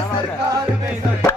सरकार में सरकार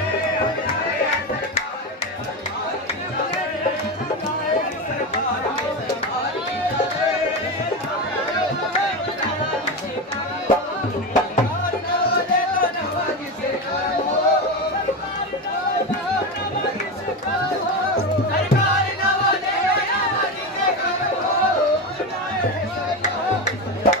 감사합니다.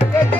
Good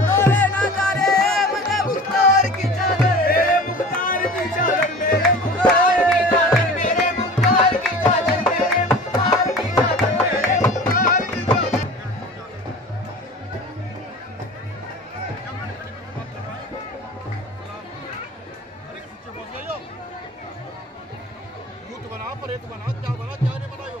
बना पर एक बना, क्या बना, क्या नहीं बनायो?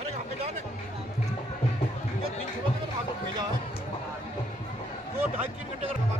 अरे हम जाने? ये तीन सौ तक आगे भेजा है। दो ढाई तीन घंटे का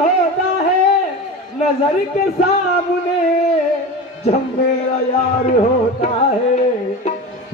होता है नज़र के सामने, जब मेरा यार होता है।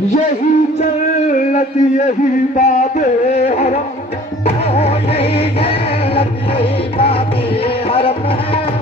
यही जन्नत, यही बाबे हरम। यही जन्नत, यही हरम। है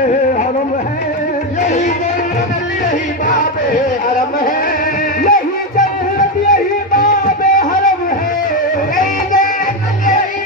हरम है। यही बाबे हरम है। यही बाबे हरम है।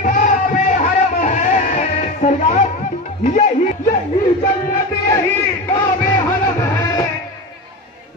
बाबे हरम है। जन्नत यही बाबे हरम है।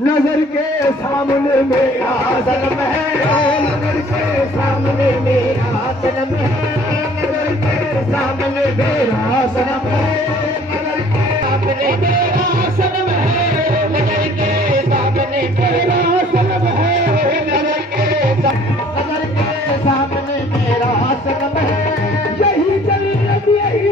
नजर के सामने मेरा सनम है। नजर के सामने मेरा सनम है। नजर के सामने मेरा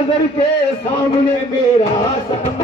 नगर के सामने मेरा सलम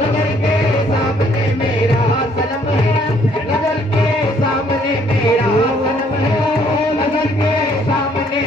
नगर के सामने मेरा सलम नगर के सामने मेरा सलम नगर के सामने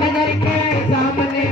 नगर के सामने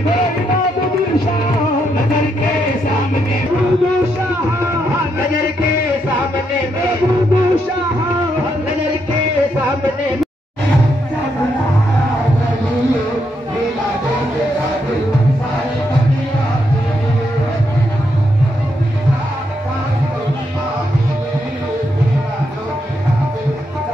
नगर के सामने नगर के सामने मेरा